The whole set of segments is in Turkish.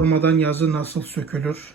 formadan yazı nasıl sökülür?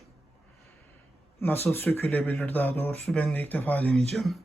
Nasıl sökülebilir daha doğrusu ben de ilk defa deneyeceğim.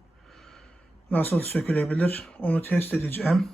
Nasıl sökülebilir onu test edeceğim.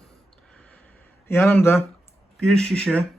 Yanımda bir şişe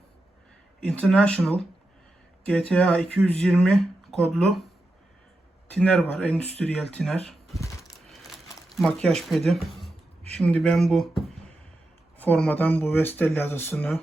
International GTA 220 kodlu tiner var. Endüstriyel tiner. Makyaj pedi. Şimdi ben bu formadan bu Vestel yazısını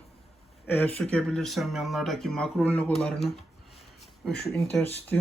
eğer sökebilirsem yanlardaki Macron logolarını ve şu Intercity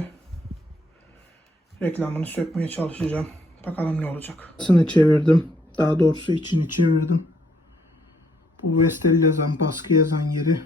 reklamını sökmeye çalışacağım. Bakalım ne olacak. Sını çevirdim. Daha doğrusu içini çevirdim. Bu Vestel yazan, baskı yazan yeri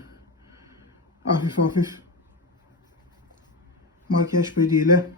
hafif hafif makyaj pediyle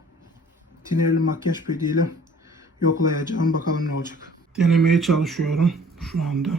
tinerli makyaj pediyle yoklayacağım. Bakalım ne olacak. Denemeye çalışıyorum şu anda.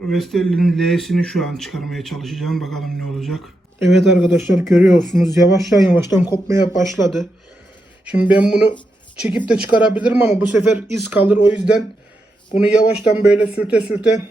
Vestel'in L'sini şu an çıkarmaya çalışacağım. Bakalım ne olacak. Evet arkadaşlar görüyorsunuz. Yavaştan yavaştan kopmaya başladı. Şimdi ben bunu çekip de çıkarabilirim ama bu sefer iz kalır. O yüzden bunu yavaştan böyle sürte sürte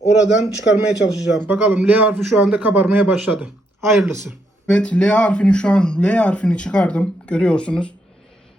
oradan çıkarmaya çalışacağım. Bakalım L harfi şu anda kabarmaya başladı. Hayırlısı. Evet L harfini şu an L harfini çıkardım. Görüyorsunuz.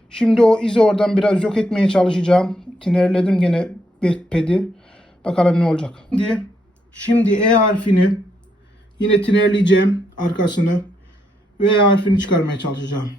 Şimdi o izi oradan biraz yok etmeye çalışacağım. Tinerledim gene pedi. Bakalım ne olacak. Şimdi, şimdi E harfini yine tinerleyeceğim arkasını. V harfini çıkarmaya çalışacağım.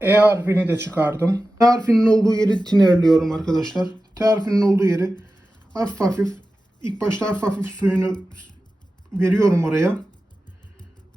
E harfini de çıkardım. T harfinin olduğu yeri tinerliyorum arkadaşlar. T harfinin olduğu yeri hafif hafif ilk başta hafif hafif suyunu veriyorum oraya.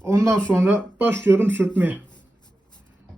Ondan sonra başlıyorum sürtmeye.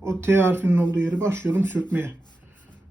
O T harfinin olduğu yeri başlıyorum sürtmeye.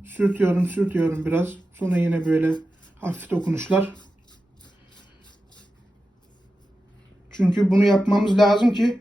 Sürtüyorum, sürtüyorum biraz. Sonra yine böyle hafif dokunuşlar. Çünkü bunu yapmamız lazım ki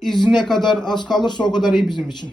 iz ne kadar az kalırsa o kadar iyi bizim için.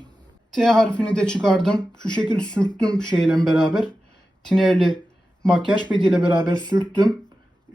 T harfini de çıkardım. Şu şekil sürttüm şeyle beraber. Tinerli makyaj pediyle beraber sürttüm.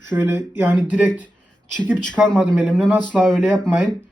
Şöyle yani direkt çekip çıkarmadım elimden. Asla öyle yapmayın.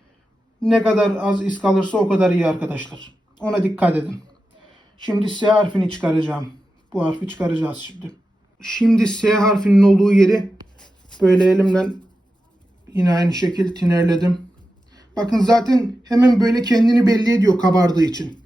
Ne kadar az iz kalırsa o kadar iyi arkadaşlar. Ona dikkat edin. Şimdi S harfini çıkaracağım. Bu harfi çıkaracağız şimdi. Şimdi S harfinin olduğu yeri böyle elimden yine aynı şekil tinerledim. Bakın zaten hemen böyle kendini belli ediyor kabardığı için.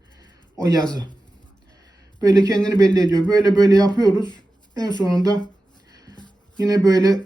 O yazı. Böyle kendini belli ediyor. Böyle böyle yapıyoruz. En sonunda yine böyle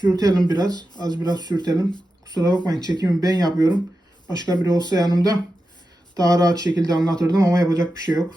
sürtelim biraz. Az biraz sürtelim. Kusura bakmayın çekimi ben yapıyorum. Başka biri olsa yanımda daha rahat şekilde anlatırdım ama yapacak bir şey yok.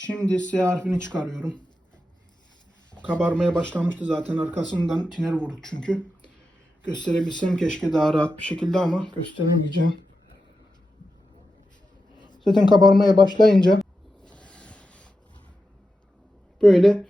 Şimdi S harfini çıkarıyorum. Kabarmaya başlamıştı zaten arkasından tiner vurduk çünkü. Gösterebilsem keşke daha rahat bir şekilde ama gösteremeyeceğim. Zaten kabarmaya başlayınca böyle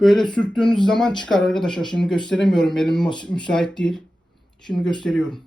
böyle sürttüğünüz zaman çıkar arkadaşlar. Şimdi gösteremiyorum. Elim müs- müsait değil. Şimdi gösteriyorum.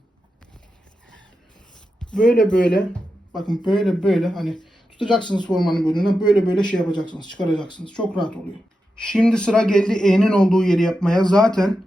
Böyle böyle bakın böyle böyle hani tutacaksınız formanın bölümünden böyle böyle şey yapacaksınız. Çıkaracaksınız. Çok rahat oluyor. Şimdi sıra geldi E'nin olduğu yeri yapmaya. Zaten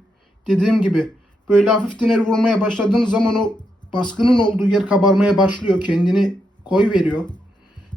dediğim gibi böyle hafif tineri vurmaya başladığınız zaman o baskının olduğu yer kabarmaya başlıyor. Kendini koy veriyor.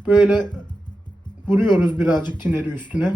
Böyle vuruyoruz birazcık tineri üstüne.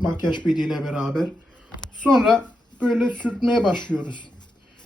Makyaj pediyle beraber. Sonra böyle sürtmeye başlıyoruz.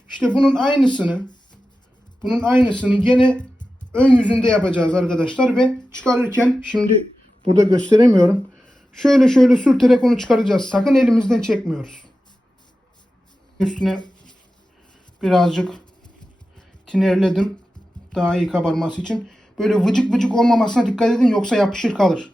İşte bunun aynısını bunun aynısını gene ön yüzünde yapacağız arkadaşlar ve çıkarırken şimdi burada gösteremiyorum. Şöyle şöyle sürterek onu çıkaracağız. Sakın elimizden çekmiyoruz. Üstüne birazcık tinerledim. Daha iyi kabarması için. Böyle vıcık vıcık olmamasına dikkat edin yoksa yapışır kalır.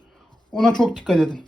Ona çok dikkat edin.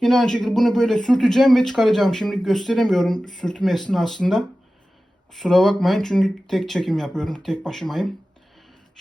Yine aynı şekilde bunu böyle sürteceğim ve çıkaracağım. Şimdi gösteremiyorum sürtme esnasında. Kusura bakmayın çünkü tek çekim yapıyorum. Tek başımayım.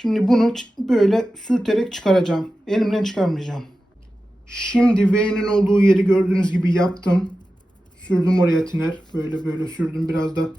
Şimdi bunu böyle sürterek çıkaracağım. Elimden çıkarmayacağım. Şimdi V'nin olduğu yeri gördüğünüz gibi yaptım. Sürdüm oraya tiner. Böyle böyle sürdüm. Biraz da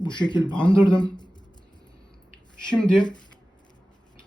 bu şekil bandırdım. Şimdi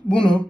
bunu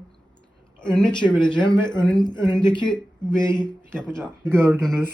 önüne çevireceğim ve önün, önündeki V'yi yapacağım. Gördünüz.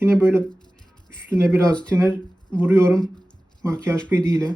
Yine böyle üstüne biraz tiner vuruyorum makyaj pediyle.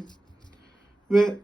Ve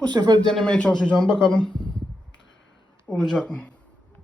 bu sefer denemeye çalışacağım. Bakalım olacak mı?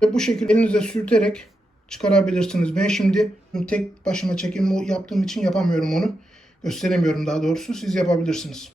Ve bu şekilde elinize sürterek çıkarabilirsiniz. Ben şimdi tek başıma çekim yaptığım için yapamıyorum onu. Gösteremiyorum daha doğrusu. Siz yapabilirsiniz.